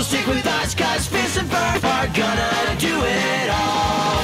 So stick with us, cause Fist and Ferb are gonna do it all.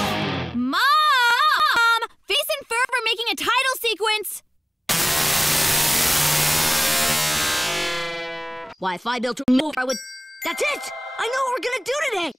Mom! Face and Ferb are making a title sequence! Wi-Fi built more with... That's it! I know what we're gonna do today!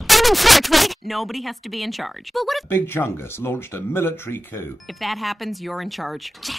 I'm in charge, right? Nobody has to be in charge. But what if... Big Chungus launched a military coup. If that happens, you're in charge. Hey,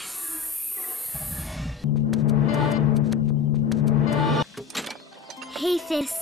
Fizz.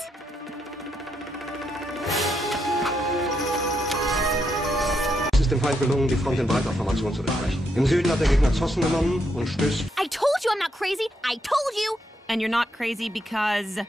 Es ist dem Feind gelungen, die Front in breiter Formation zu durchbrechen. Im Süden hat der Gegner Zossen genommen und stößt I told you I'm not crazy! I told you! And you're not crazy because.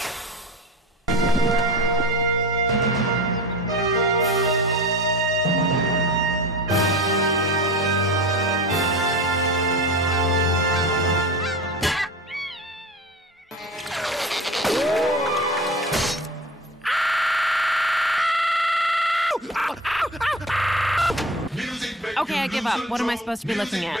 Okay, I give up. What am I supposed to be looking at?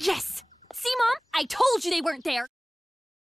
Yes! See, Mom? I told you they weren't there!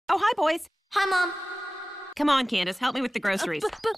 Oh, hi, boys. Hi, Mom. Come on, Candace, help me with the groceries. Uh, but,